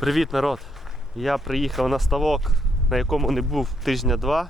Привіт, народ! Я приїхав на ставок, на якому не був тижня два.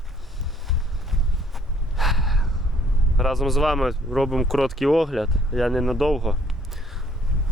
Разом з вами робимо короткий огляд, я ненадовго.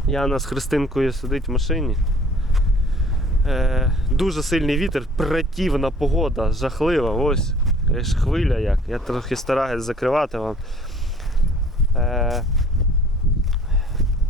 Яна з Христинкою сидить в машині. Е, дуже сильний вітер, противна погода, жахлива. Ось е, ж хвиля як. Я трохи стараюсь закривати вам. Е,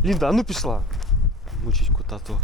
Лінда, а ну пішла. Мучить кота того.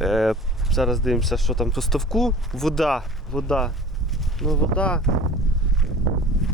Е, зараз дивимося, що там по ставку. Вода, вода. Ну, вода.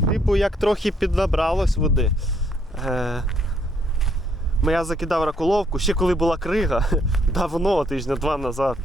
Типу, як трохи піднабралось води. Е, я закидав раколовку, ще коли була крига, давно, тижня два назад.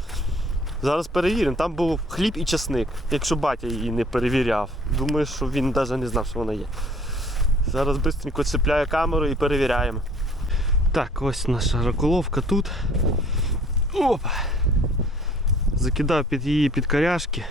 Зараз перевіримо, там був хліб і часник, якщо батя її не перевіряв. Думаю, що він навіть не знав, що вона є. Зараз швидко цепляю камеру і перевіряємо. Так, ось наша раколовка тут. Опа. Закидав під її під коряшки.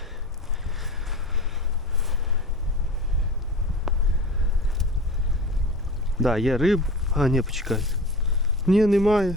Да, є риб. А, ні, почекай. Ні, немає.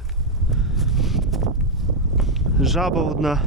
Жаба одна.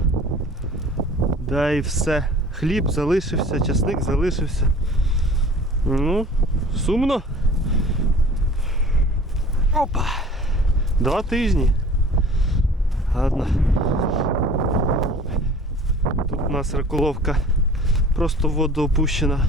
Да і все. Хліб залишився, часник залишився. Ну, сумно. Опа. Два тижні. Ладно. Нас раколовка просто в воду опущена.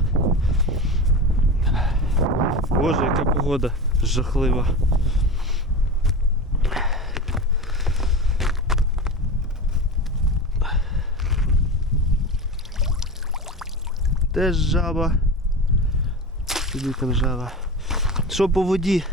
Боже, яка погода жахлива. Теж жаба. Сюди там жаба. Що по воді?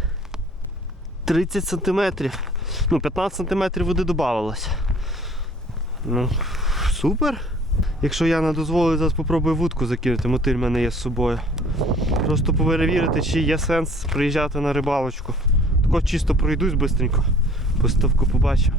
30 сантиметрів. Ну, 15 сантиметрів води додавалось. Ну, супер. Якщо Яна дозволить, зараз попробую вудку закинути, мотиль мене є з собою. Просто перевірити, чи є сенс приїжджати на рибалочку. Тако чисто пройдусь швидко. Поставку побачив.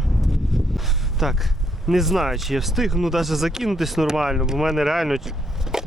Так, не знаю, чи я встигну навіть закинутись нормально, бо в мене реально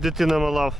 дитина мала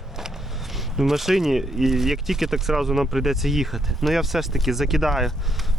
в машині, і як тільки так зразу нам прийдеться їхати. Ну я все ж таки закидаю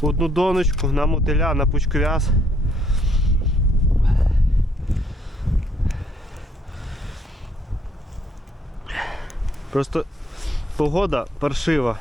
одну доночку на мотиля, на пучковяз. Просто погода паршива.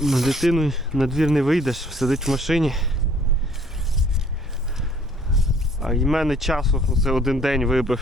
На дитину на двір не вийдеш, сидить в машині. А в мене часу це один день вибив.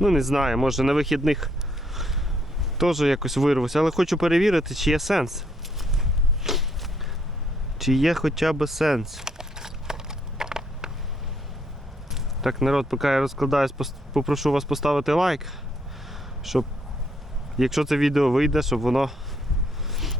Ну не знаю, може на вихідних теж якось вирвуся, але хочу перевірити, чи є сенс. Чи є хоча б сенс. Так, народ, поки я розкладаюсь, попрошу вас поставити лайк, щоб, якщо це відео вийде, щоб воно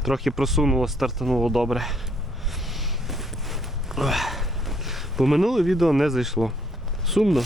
трохи просунуло, стартануло добре. Бо минуле відео не зайшло. Сумно.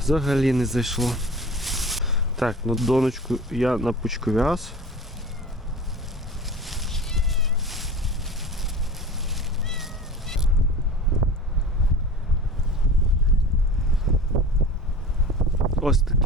Взагалі не зайшло. Так, ну доночку я на пучковяз. Ось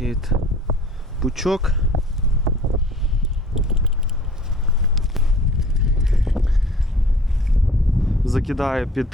такий пучок. Закидаю під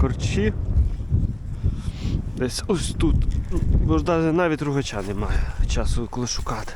корчі. Десь ось тут. Бо ж навіть ругача немає часу, коли шукати.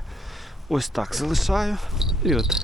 Ось так залишаю. І от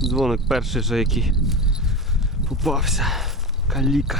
дзвоник перший же, який попався. Каліка.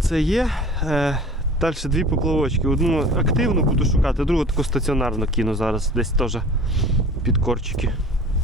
Це є. Е, далі дві поплавочки. Одну активну буду шукати, другу таку стаціонарно кину зараз, десь теж під корчики.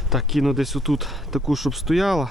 Так, кину десь отут таку, щоб стояла.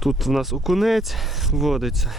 Тут у нас окунець водиться.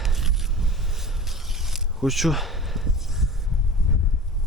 Хочу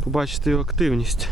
побачити його активність.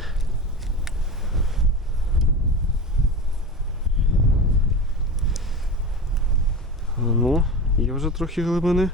Ну, є вже трохи глибини.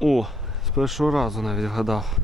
О, з першого разу навіть вгадав.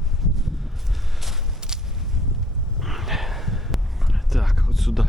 Так, от сюди.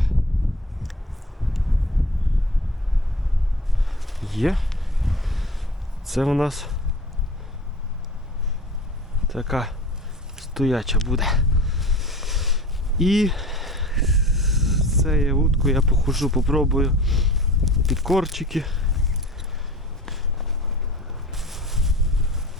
Є. Це у нас така стояча буде. І з цією вудкою я похожу, попробую під корчики.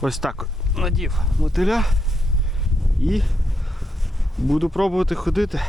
Ось так надів мотиля і буду пробувати ходити.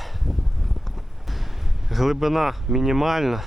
Глибина мінімальна.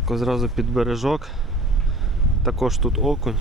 Тако зразу під бережок. Також тут окунь.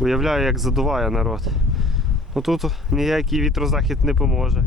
Уявляю, як задуває народ. Ну тут ніякий вітрозахід не поможе.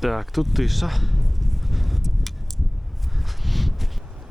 Так, тут тиша.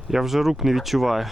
Я вже рук не відчуваю.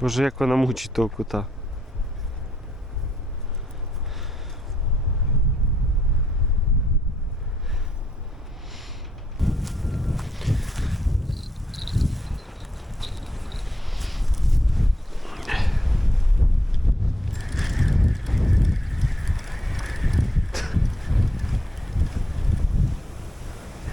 Боже, як вона мучить того кота.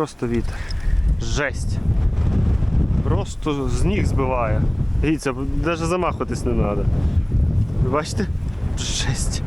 Просто вітер. Жесть. Просто з ніг збиває. Дивіться, навіть замахуватись не треба. Бачите? Жесть.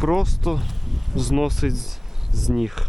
Просто зносить з- ніг.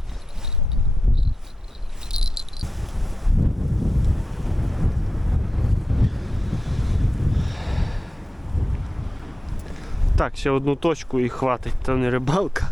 Так, ще одну точку і хватить, то не рибалка.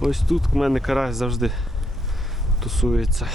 Ось тут в мене карась завжди тусується.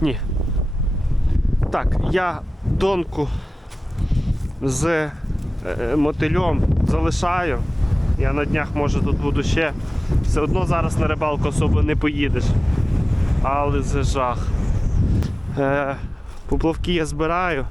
Ні. Так, я донку з е, мотильом залишаю. Я на днях може тут буду ще. Все одно зараз на рибалку особо не поїдеш. Але це жах. Е, поплавки я збираю.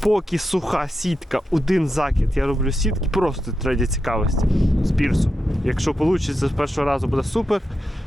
Поки суха сітка, один закид. Я роблю сітки просто раді цікавості з пірсу. Якщо вийде з першого разу буде супер.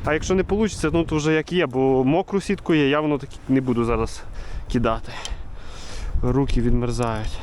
А якщо не вийде, ну то вже як є, бо мокру сітку є, я воно таки не буду зараз кидати. Руки відмерзають.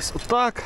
Десь отак.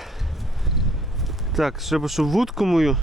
Так, треба, щоб вудку мою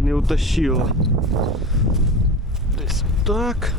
не утащило. Десь отак.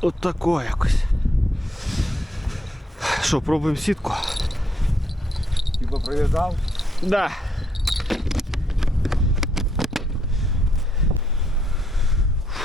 Отако якось. Що, пробуємо сітку? Типа прив'язав? Да.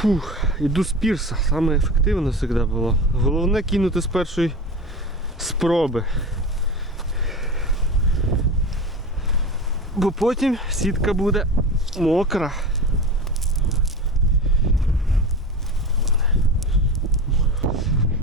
Фух, іду з пірса. Саме ефективно завжди було. Головне кинути з першої спроби. Бо потім сітка буде мокра.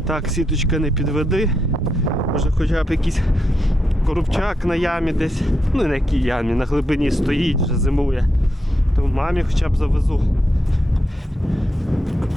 Так, сіточка не підведи. Може хоча б якийсь коробчак на ямі десь, ну на якій ямі, на глибині стоїть, вже зимує. То мамі хоча б завезу.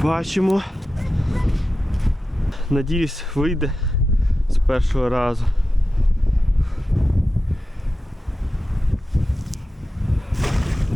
Бачимо. Надіюсь, вийде з першого разу.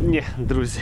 Ні, друзі,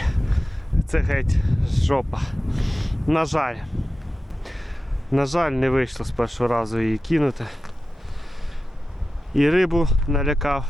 це геть жопа. На жаль. На жаль, не вийшло з першого разу її кинути. І рибу налякав.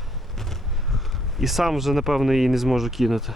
І сам вже напевно її не зможу кинути.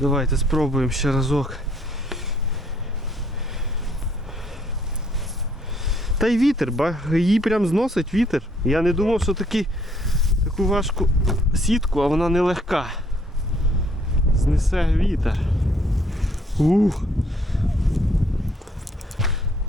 Давайте спробуємо ще разок. Та й вітер, ба, її прям зносить вітер. Я не думав, що такі, таку важку сітку, а вона не легка. Знесе вітер. Ух.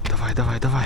Давай, давай, давай.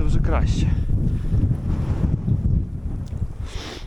Це вже краще.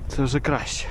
Це вже краще.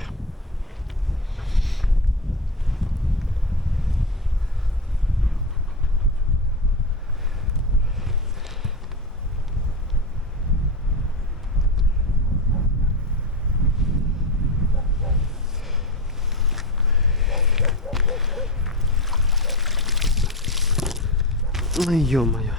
Ну йо-моє.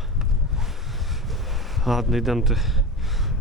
Ладно, йдемо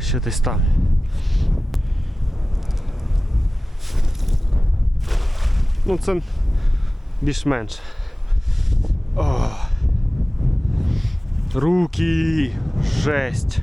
ще десь там. Ну це більш-менш. Руки! Жесть!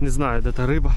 Не знаю, де та риба.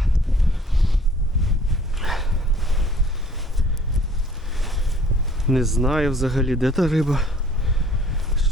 Не знаю взагалі, де та риба.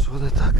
Що не так?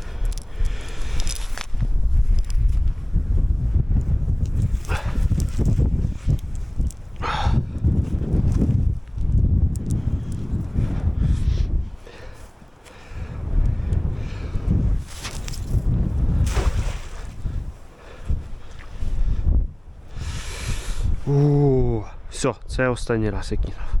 О, все, це останній раз я кинув.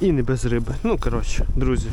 І не без риби. Ну, коротше, друзі.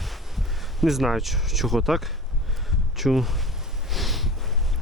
Не знаю чого так. Чому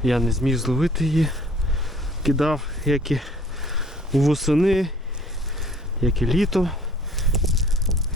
я не зміг зловити її. Кидав як і восени, як і літо.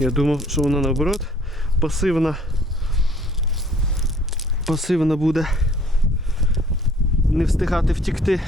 Я думав, що вона наоборот пасивна. Пасивна буде не встигати втікти.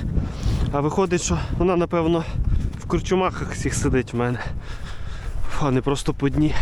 А виходить, що вона, напевно, в курчумахах всіх сидить в мене. А не просто по дні.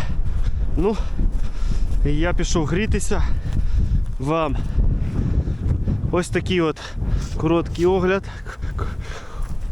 Ну, я пішов грітися вам. Ось такий от короткий огляд.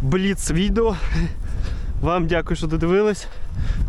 Бліц відео. Вам дякую, що додивились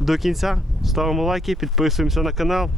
до кінця. Ставимо лайки, підписуємося на канал.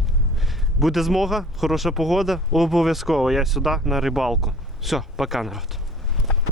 Буде змога, хороша погода. Обов'язково я сюди на рибалку. Все, пока, народ.